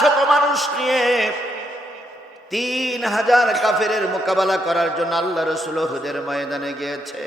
শত মানুষ নিয়ে তিন হাজার কাফেরের মোকাবেলা করার জন্য আল্লাহ রসুল ওহুদের ময়দানে গিয়েছে।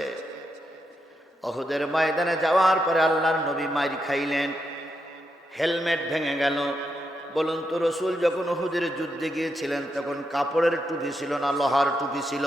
অহুদের ময়দানে যাওয়ার পরে আল্লাহর নবী মারি খাইলেন, হেলমেট ভেঙে গেল। বলুন তো রসুল, যখন ওহুদের যুদ্ধে গিয়েছিলেন তখন কাপড়ের টুপি ছিল না, লোহার টুপি ছিল?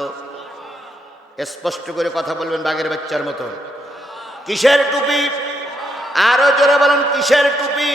স্পষ্ট করে কথা বলবেন বাঘের বাচ্চার মতো। কিসের টুপি? আরও জোরে বলেন, কিসের টুপি?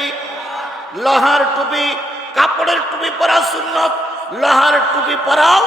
লোহার টুপি? কাপড়ের টুপি পরা সুন্নত, লোহার টুপি পরাও।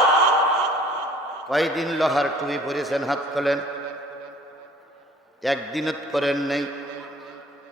কয়দিন লোহার টুপি পরেছেন, হাত তোলেন একদিন করেন নেই।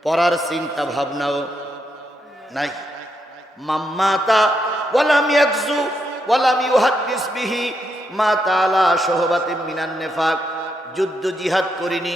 পরার চিন্তা ভাবনাও নাই। মাম্মাতা ওয়ালাম ইয়াকজু ওয়ালাম ইউহাদ্দিস বিহি, মা তাআলা সোহবাতে মিনান নেফাক। যুদ্ধ জিহাদ করিনি,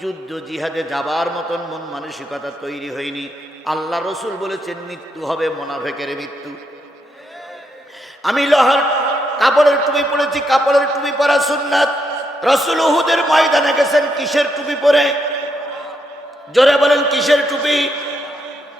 যুদ্ধ জিহাদে যাবার মতন মন মানসিকতা তৈরি হয়নি। আল্লাহ রসুল বলেছেন, মৃত্যু হবে মোনাফেকের মৃত্যু। আমি লোহার কাপড়ের টুপি পরেছি, কাপড়ের টুপি পরা সুন্নাত। রসুল উহুদের ময়দানে গেছেন, কিসের টুপি পরে? জোরে বলেন, কিসের টুপি?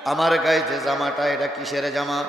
আমার গায়ে যে জামাটা, এটা কিসের জামা?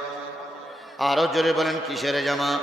আরও জোরে বলেন, কিসের জামা?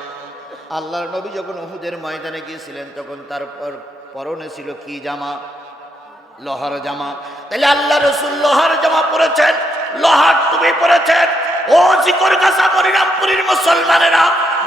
আল্লাহর নবী যখন উহুদের ময়দানে গিয়েছিলেন, তখন তারপর পরনে ছিল কি জামা? লোহার জামা। তাহলে আল্লাহ রসুল লোহার জামা পরেছেন। লোহার টুপি পরেছেন ও জিকর গাছা পরিণামপুরীর মুসলমানেরা,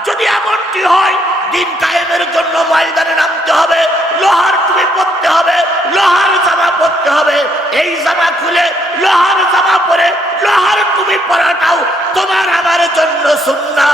যদি এমনটি হয়, দিন কায়েমের জন্য ময়দানে নামতে হবে, লোহার টুপি পরতে হবে, লোহার জামা পরতে হবে। এই জামা খুলে লোহার জামা পরে লোহার টুপি পরাটাও তোমার আমার জন্য সুন্না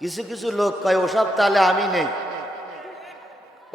কিছু কিছু লোক কয়, ওসব তালে আমি নেই।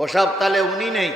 ওসব তালে উনি নেই।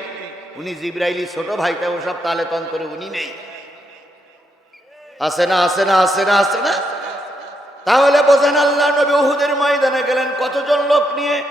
উনি জিব্রাইলি ছোট ভাইটা ওসব তালে তন্তরে উনি নেই। আসে না আসে না আসে না আসে না। তাহলে বোঝেন আল্লাহ নবী উহুদের ময়দানে গেলেন কতজন লোক নিয়ে?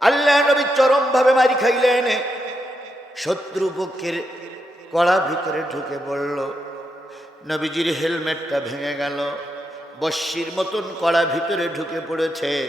আল্লাহ নবী চরম ভাবে মারি খাইলেন। শত্রু পক্ষের কড়া ভিতরে ঢুকে পড়ল। নবীজির হেলমেটটা ভেঙে গেল। বস্যির মতন কড়া ভিতরে ঢুকে পড়েছে।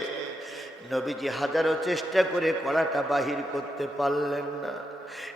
নবীজি হাজারো চেষ্টা করে কড়াটা বাহির করতে পারলেন না।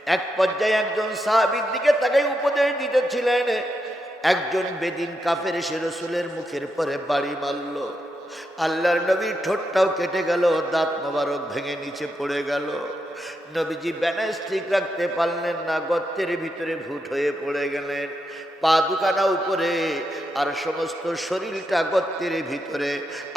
এক পর্যায়ে একজন সাহাবির দিকে তাকে উপদেশ দিতেছিলেন, একজন বেদিন কাফের এসে রসুলের মুখের পরে বাড়ি মারল। আল্লাহর নবীর ঠোঁটটাও কেটে গেল, দাঁত মোবারক ভেঙে নিচে পড়ে গেল। নবীজি ব্যানেজ ঠিক রাখতে পারলেন না, গর্তের ভিতরে ভুট হয়ে পড়ে গেলেন। পা দুখানা উপরে, আর সমস্ত শরীরটা গর্তের ভিতরে।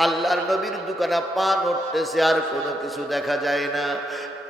আল্লাহর নবীর দুখানা পা নড়তেছে, আর কোনো কিছু দেখা যায় না।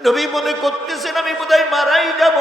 নবী মনে করতেছেন, আমি বোধহয় মারাই যাব,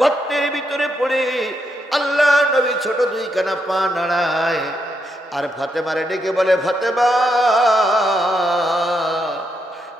গর্তের ভিতরে পড়ে। আল্লাহ নবী ছোট দুইখানা পা নাড়ায়। আর ফাতেমারে ডেকে বলে, ফাতেমা,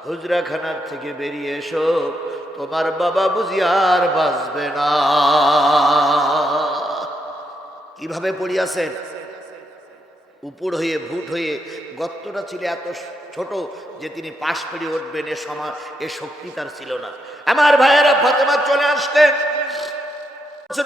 হুজরাখানার থেকে বেরিয়ে এসো, তোমার বাবা বুঝি আর বাঁচবে না। কীভাবে পড়িয়াছেন উপর হয়ে ভুট হয়ে, গর্তটা ছিল এত ছোট যে তিনি পাশ পেরিয়ে উঠবেন, এ সময় এ শক্তি তার ছিল না। আমার ভাইয়েরা, ফাতেমা চলে আসলেন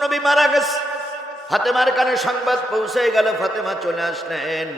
নবী মারা গেছে। ফাতেমার কানে সংবাদ পৌঁছে গেল, ফাতেমা চলে আসলেন।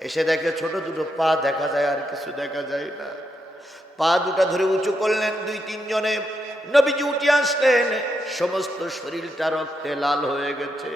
এসে দেখে ছোট দুটো পা দেখা যায়, আর কিছু দেখা যায় না। পা দুটা ধরে উঁচু করলেন দুই তিনজনে। নবীজি উঠে আসলেন। সমস্ত শরীরটা রক্তে লাল হয়ে গেছে।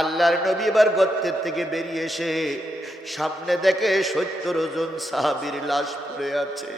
আল্লাহর নবী এবার গর্তের থেকে বেরিয়ে এসে সামনে দেখে সত্তর জন সাহাবির লাশ পড়ে আছে।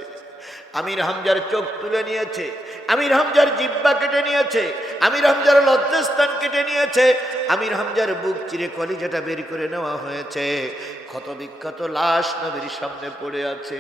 আমির হামজার চোখ তুলে নিয়েছে। আমির হামজার জিব্বা কেটে নিয়েছে, আমির হামজার লজ্জাস্থান কেটে নিয়েছে, আমির হামজার বুক চিরে কলিজাটা বের করে নেওয়া হয়েছে। ক্ষত বিখ্যাত লাশ নবীর সামনে পড়ে আছে।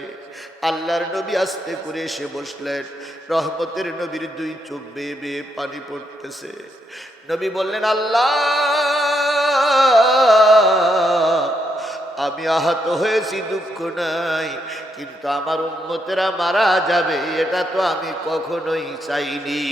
আল্লাহর নবী আস্তে করে এসে বসলেন, রহমতের নবীর দুই চোখ বেয়ে বেয়ে পানি পড়তেছে। নবী বললেন, আল্লাহ, আমি আহত হয়েছি, দুঃখ নাই। কিন্তু আমার উন্মতেরা মারা যাবে, এটা তো আমি কখনোই চাইনি।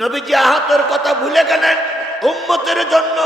নবীজি আহতর কথা ভুলে গেলেন, উম্মতের জন্য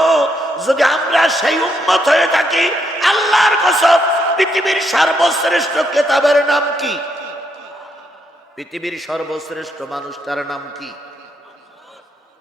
যদি আমরা সেই উম্মত হয়ে থাকি, আল্লাহর কসব পৃথিবীর সর্বশ্রেষ্ঠ কেতাবের নাম কি? পৃথিবীর সর্বশ্রেষ্ঠ মানুষটার নাম কি?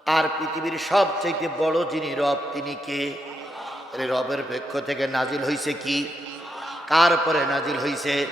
আর পৃথিবীর সবচেয়ে বড় যিনি রব, তিনি কে? রবের পক্ষ থেকে নাজিল হয়েছে কি? কার পরে নাজিল হইছে?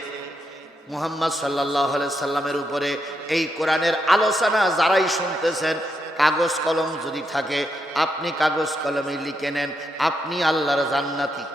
মুহাম্মদ সাল্লাহ সাল্লামের উপরে এই কোরআনের আলোচনা যারাই শুনতেছেন, কাগজ কলম যদি থাকে, আপনি কাগজ কলমে লিখে নেন, আপনি আল্লাহর জান্নাতি।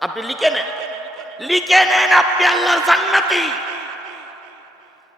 আপনি লিখে নেন। লিখে নেন আপনি আল্লাহর জান্নাতি।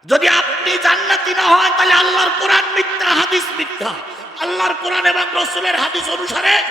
যদি আপনি জান্নাতি না হয় তাহলে আল্লাহর কোরআন মিথ্যা, হাদিস মিথ্যা। আল্লাহর কোরআন এবং রসুলের হাদিস অনুসারে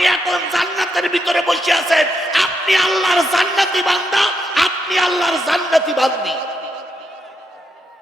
আপনি এখন জান্নাতের ভিতরে বসে আছেন। আপনি আল্লাহর জান্নাতি বান্দা, আপনি আল্লাহর জান্নাতি বান্দি।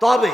তবে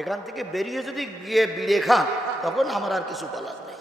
এখান থেকে বেরিয়ে যদি গিয়ে বিড়ে খান, তখন আমার আর কিছু বলার নেই।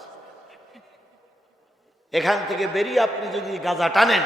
এখান থেকে বেরিয়ে আপনি যদি গাঁজা টানেন,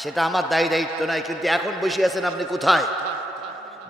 সেটা আমার দায়ী দায়িত্ব নাই কিন্তু এখন বসে আছেন আপনি কোথায়?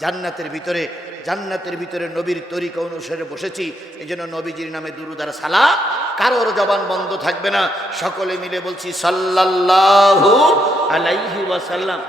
জান্নাতের ভিতরে জান্নাতের ভিতরে নবীর তরিকা অনুসারে বসেছি এই জন্য নবীজির নামে দুরুদার সালা কারোর জবান বন্ধ থাকবে না। সকলে মিলে বলছি, সাল্লাল্লাহু আলাইহি ওয়াসাল্লাম।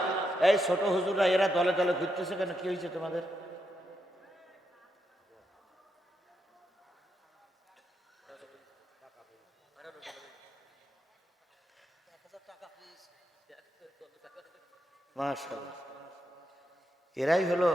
এই ছোট হুজুররা, এরা দলে দলে ঘুরতেছে কেন? কি হয়েছে তোমাদের? এরাই হলো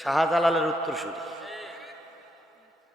শাহজালালের উত্তরসূরি।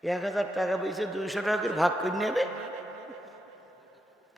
এক হাজার টাকা পেয়েছে দুইশো টাকা করে ভাগ করে নেবে।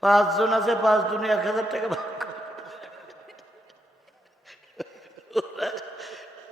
পাঁচজন আছে পাঁচজনে এক হাজার টাকা ভাগ।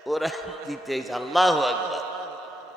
ওরা- দিতে আল্লাহ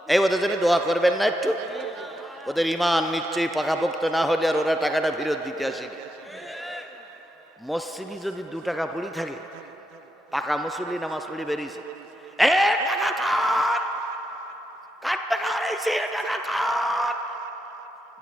এই ওদের জন্য দোয়া করবেন না একটু। ওদের ইমান নিশ্চয়ই পাকাপোক্ত না হলে আর ওরা টাকাটা ফেরত দিতে আসেনি মসজিদে যদি দু টাকা পড়ি থাকে, পাকা মুসল্লি নামাজ পড়ে বেরিয়েছে এ টাকা কাট! কাট টাকা হারাইছে, এ টাকা কাট!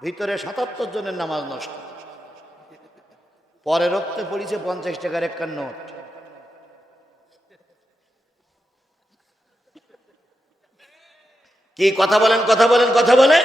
ভিতরে সাতাত্তর জনের নামাজ নষ্ট। পরে রক্তে পড়িছে পঞ্চাশ টাকার একটা নোট। কি কথা বলেন কথা বলেন, কথা বলে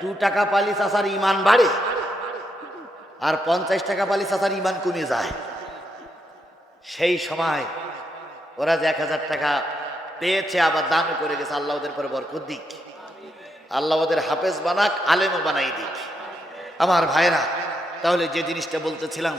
দু টাকা পালি চাষার ইমান বাড়ে, আর পঞ্চাশ টাকা পালি চাষার ইমান কমে যায়। সেই সময় ওরা যে এক হাজার টাকা পেয়েছে, আবার দানও করে গেছে, আল্লাহ ওদের পরে বরকত দিক। আল্লাহ ওদের হাফেজ বানাক, আলেমও বানাই দিক। আমার ভাইরা, তাহলে যে জিনিসটা বলতেছিলাম,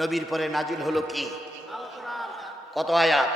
নবীর পরে নাজিল হলো কি? কত আয়াত?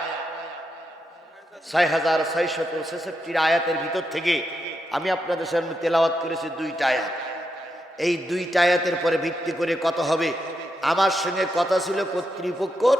ছয় হাজার ছয়শত ছেষট্টির আয়াতের ভিতর থেকে আমি আপনাদের সামনে তেলাওয়াত করেছি দুইটা আয়াত। এই দুইটা আয়াতের পরে ভিত্তি করে কত হবে? আমার সঙ্গে কথা ছিল কর্তৃপক্ষর,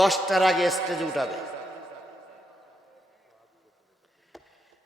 দশটার আগে স্টেজে উঠাবে।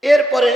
এরপরে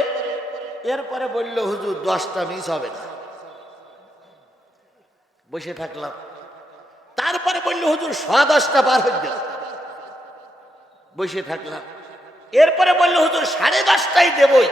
এরপরে বলল, হুজুর, দশটা মিস হবে না। বসে থাকলাম। তারপরে বলল, হুজুর, সোয়া দশটা পার হয়ে বসে থাকলাম। এরপরে বলল, হুজুর, সাড়ে দশটাই দেবই।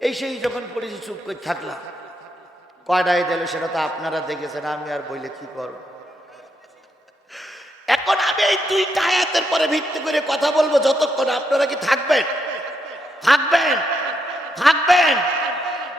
এই সেই যখন পড়েছি, চুপ করে থাকলাম। কয়টায় দিল, সেটা তো আপনারা দেখেছেন, আমি আর বইলে কি করব? এখন আমি এই দুইটা আয়াতের পরে ভিত্তি করে কথা বলব, যতক্ষণ আপনারা কি থাকবেন? থাকবেন? থাকবেন।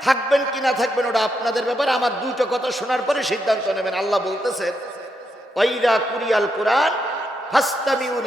থাকবেন কি না থাকবেন ওটা আপনাদের ব্যাপারে। আমার দুইটা কথা শোনার পরে সিদ্ধান্ত নেবেন। আল্লাহ বলতেছেন ওয়াইদা কুরিয়াল কোরআন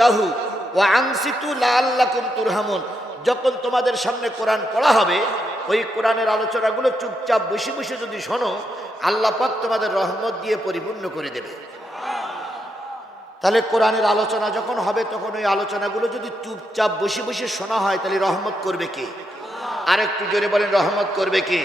লাহু ওয়া আনসিতু লাআল্লাকুম তুরহামুন। যখন তোমাদের সামনে কোরআন পড়া হবে, ওই কোরআনের আলোচনাগুলো চুপচাপ বসে বসে যদি শোনো, আল্লাহ পাক তোমাদের রহমত দিয়ে পরিপূর্ণ করে দেবে। তাহলে কোরআনের আলোচনা যখন হবে, তখন ওই আলোচনাগুলো যদি চুপচাপ বসে বসে শোনা হয়, তাহলে রহমত করবে কে? আর একটু জোরে বলেন, রহমত করবে কে?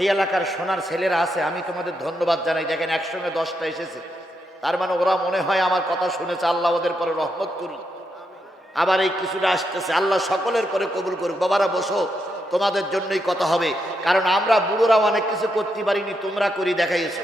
এই এলাকার সোনার ছেলেরা আছে, আমি তোমাদের ধন্যবাদ জানাই। দেখেন, একসঙ্গে দশটা এসেছে। তার মানে ওরা মনে হয় আমার কথা শুনেছে, আল্লাহ ওদের পরে রহমত করুন আবার এই কিছুটা আসতেছে, আল্লাহ সকলের পরে কবুল করুক। বাবারা, বসো, তোমাদের জন্যই কথা হবে। কারণ আমরা বুড়োরা অনেক কিছু করতে পারিনি, তোমরা করি দেখাইছো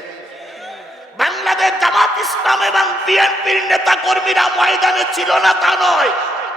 বাংলাদেশ জামাত ইসলাম এবং বিএনপির নেতা কর্মীরা ময়দানে ছিল না তা নয়।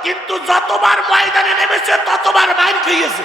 কিন্তু যতবার ময়দানে নেমেছে ততবার মাইর খেয়েছে।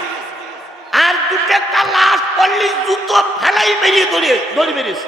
আর দুটো একটা লাশ পড়লি জুতো ফেলাই বেরিয়ে দড়িয়ে দড়ি বেরিয়েছে।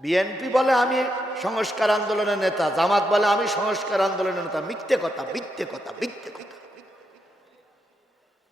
বিএনপি বলে আমি সংস্কার আন্দোলনের নেতা জামাত বলে আমি সংস্কার আন্দোলনের নেতা। মিথ্যে কথা মিথ্যে কথা মিথ্যে কথা।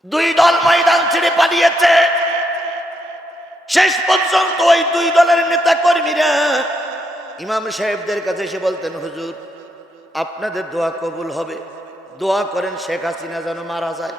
দুই দল ময়দান ছেড়ে পালিয়েছে। শেষ পর্যন্ত ওই দুই দলের নেতা কর্মীরা ইমাম সাহেবদের কাছে এসে বলতেন হুজুর আপনাদের দোয়া কবুল হবে। দোয়া করেন শেখ হাসিনা যেন মারা যায়।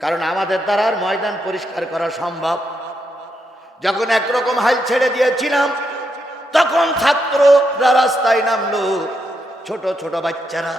কারণ আমাদের দ্বারা ময়দান পরিষ্কার করা সম্ভব। যখন একরকম হাল ছেড়ে দিয়েছিলাম, তখন ছাত্ররা রাস্তায় নামলো ছোট ছোট বাচ্চারা।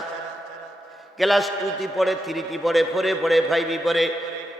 ক্লাস টুতি পড়ে থ্রিটি পড়ে, ফোরে পড়ে, ফাইভি পড়ে,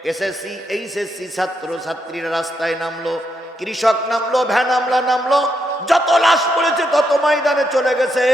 এসএসসি, এইচএসসি ছাত্র ছাত্রীরা রাস্তায় নামলো, কৃষক নামলো, ভ্যান আমলা নামলো, যত লাশ পড়েছে তত ময়দানে চলে গেছে।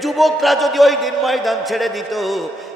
যুবকরা যদি ওই দিন ময়দান ছেড়ে দিত,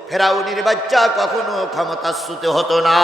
ফেরাউনির বাচ্চা কখনো ক্ষমতাচ্যুত হতো না।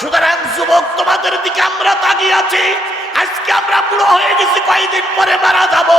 সুতরাং যুবক, তোমাদের দিকে আমরা তাকিয়ে আছি। আজকে আমরা বুড়ো হয়ে গেছি কয়েকদিন পরে মারা যাব?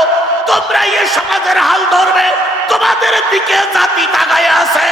তোমরা এই সমাজের হাল ধরবে, তোমাদের দিকে জাতি তাকায় আছে।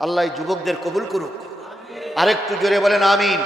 আল্লাহ যুবকদের কবুল করুক। আরেকটু জোরে বলেন আমিন।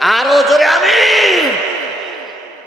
আরও জোরে আমিন।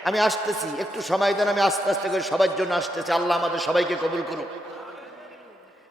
আমি আসতেছি, একটু সময় দেন, আমি আস্তে আস্তে করে সবার জন্য আসতেছি। আল্লাহ আমাদের সবাইকে কবুল করুক।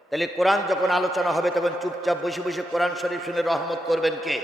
তাহলে কোরআন যখন আলোচনা হবে, তখন চুপচাপ বসে বসে কোরআন শরীফ শুনে রহমত করবেন কে?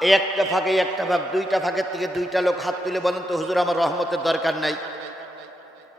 এই একটা ফাঁকে একটা ভাগ দুইটা ফাঁকের থেকে দুইটা লোক হাত তুলে বলেন তো, হুজুর, আমার রহমতের দরকার নাই।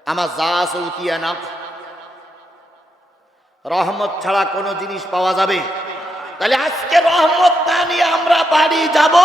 আমার যা আছে উতিয়া না রহমত ছাড়া কোনো জিনিস পাওয়া যাবে? তাহলে আজকে রহমত না নিয়ে আমরা বাড়ি যাব?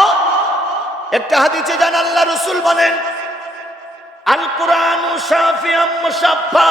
একটা হাদিসে জান আল্লাহ রসুল বলেন আল কোরআন শাফিয়াম মুসাফফা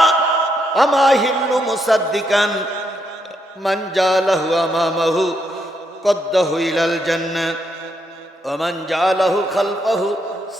আমা হিল্লু মুসাদ্দিকান, মান জালাহু আমামাহু, কদ্দাহু ইলাল জান্নাত ওমান জালাহু খালফাহু,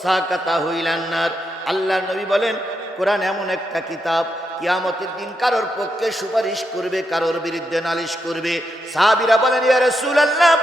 সাকাতাহু ইলান নার। আল্লাহ নবী বলেন, কোরআন এমন একটা কিতাব, কিয়ামতের দিন কারোর পক্ষে সুপারিশ করবে, কারোর বিরুদ্ধে নালিশ করবে। সাহাবীরা বলেন, ইয়া রাসূলুল্লাহ,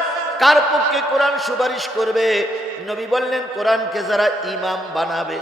কার পক্ষে কোরআন সুপারিশ করবে? নবী বললেন, কোরআনকে যারা ইমাম বানাবে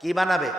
কি বানাবে?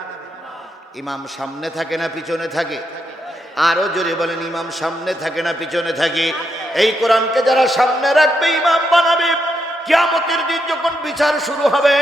ইমাম সামনে থাকে না পিছনে থাকে? আরও জোরে বলেন, ইমাম সামনে থাকে না পিছনে থাকে? এই কোরআনকে যারা সামনে রাখবে, ইমাম বানাবে। কিয়ামতের দিন যখন বিচার শুরু হবে,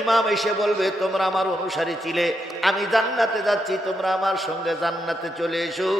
ইমাম এসে বলবে, তোমরা আমার অনুসারী ছিলে, আমি জান্নাতে যাচ্ছি, তোমরা আমার সঙ্গে জান্নাতে চলে এসো।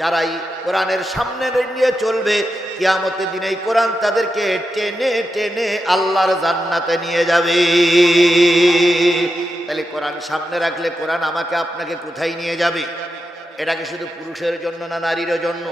যারাই কোরআনের সামনে নিয়ে চলবে, কিয়ামতের দিন এই কোরআন তাদেরকে টেনে টেনে আল্লাহর জান্নাতে নিয়ে যাবে। তাহলে কোরআন সামনে রাখলে কোরআন আমাকে আপনাকে কোথায় নিয়ে যাবে? এটাকে শুধু পুরুষের জন্য না নারীর জন্য?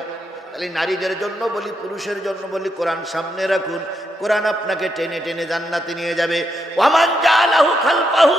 তাহলে নারীদের জন্য বলি, পুরুষের জন্য বলি, কোরআন সামনে রাখুন। কোরআন আপনাকে টেনে টেনে জান্নাতে নিয়ে যাবে। ওয়ামান জালাহু খালফাহু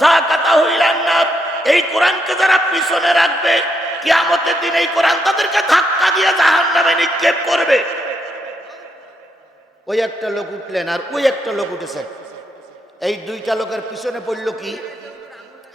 সাকাতাহু ইলান নার এই কোরআনকে যারা পিছনে রাখবে, কিয়ামতের দিন এই কোরআন তাদেরকে ধাক্কা দিয়ে জাহান্নামে নিক্ষেপ করবে। ওই একটা লোক উঠলেন আর ওই একটা লোক উঠেছেন এই দুইটা লোকের পিছনে পড়ল কি?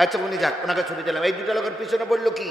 আচ্ছা উনি যাক, ওনাকে ছুটি দিলাম। এই দুইটা লোকের পিছনে পড়ল কি?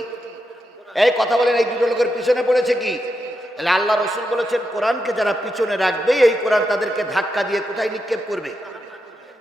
এই কথা বলেন, এই দুটো লোকের পিছনে পড়েছে কি? তাহলে আল্লাহ রসুল বলেছেন, কোরআনকে যারা পিছনে রাখবে এই কোরআন তাদেরকে ধাক্কা দিয়ে কোথায় নিক্ষেপ করবে?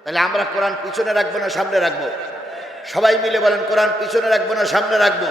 তাহলে আমরা কোরআন পিছনে রাখব না সামনে রাখব? সবাই মিলে বলেন, কোরআন পিছনে রাখব না সামনে রাখব?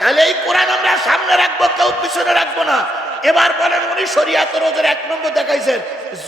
তাহলে এই কোরআন আমরা সামনে রাখব, কেউ পিছনে রাখব না। এবার বলেন উনি শরিয়াত রোজের এক নম্বর দেখাইছেন।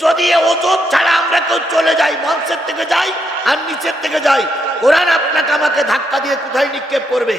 যদি এ ওজোর ছাড়া আমরা কেউ চলে যাই, মঞ্চের থেকে যাই আর নিচের থেকে যাই, কোরআন আপনাকে আমাকে ধাক্কা দিয়ে কোথায় নিক্ষেপ করবে?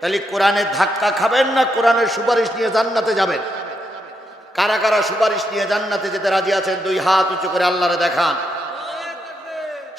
তাহলে কোরআনের ধাক্কা খাবেন না, কোরআনের সুপারিশ নিয়ে জান্নাতে যাবেন? কারা কারা সুপারিশ নিয়ে জান্নাতে যেতে রাজি আছেন? দুই হাত উঁচু করে আল্লাহরে দেখান।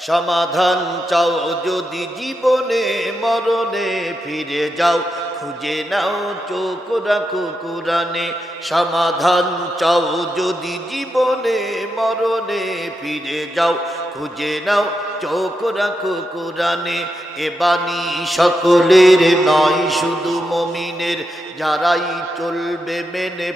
সমাধান চাও যদি জীবনে, মরণে ফিরে যাও। খুঁজে নাও, চোখ রাখো কোরআনে। সমাধান চাও যদি জীবনে, মরণে ফিরে যাও। খুঁজে নাও, চোখ রাখো কোরআনে। এ বাণী সকলের নয়, শুধু মমিনের। যারাই চলবে মেনে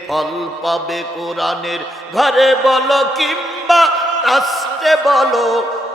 ফল পাবে কোরআনের। ঘরে বলো কিংবা রাস্তে বলো,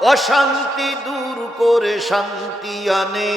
অশান্তি দূর করে শান্তি আনে।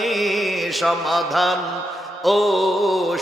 সমাধান ও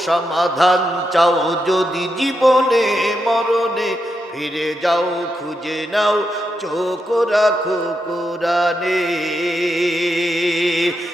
সমাধান চাও যদি জীবনে, মরণে ফিরে যাও, খুঁজে নাও, চোখ রাখো কোরআনে।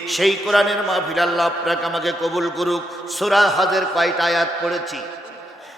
সেই কোরআনের মা আল্লাহ আপনাকে আমাকে কবুল করুক। সুরা হাজের কয়টা আয়াত পড়েছি?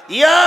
ইয়া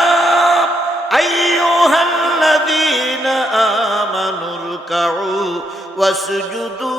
আমানুর কাউ ওয়াসজুদু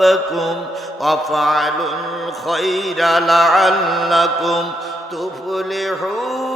ربكم وافعلوا الخير لعلكم تفلحون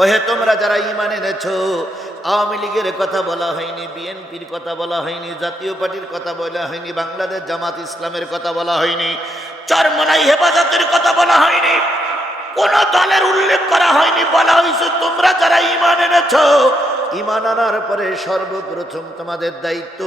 ওহে তোমরা যারা ইমান এনেছো আওয়ামী লীগের কথা বলা হয়নি বিএনপির কথা বলা হয়নি জাতীয় পার্টির কথা বলা হয়নি বাংলাদেশ জামাত ইসলামের কথা বলা হয়নি চরমনাই হেফাজতের কথা বলা হয়নি কোন দলের উল্লেখ করা হয়নি, বলা হয়েছে তোমরা যারা ইমান এনেছো। ইমান আনার পরে সর্বপ্রথম তোমাদের দায়িত্ব,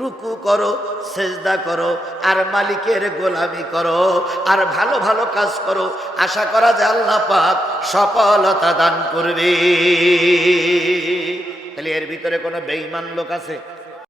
রুকু করো, সেজদা করো, আর মালিকের গোলামি করো, আর ভালো ভালো কাজ করো। আশা করা যায় আল্লাহ পাক সফলতা দান করবে। তাহলে এর ভিতরে কোনো বেঈমান লোক আছে?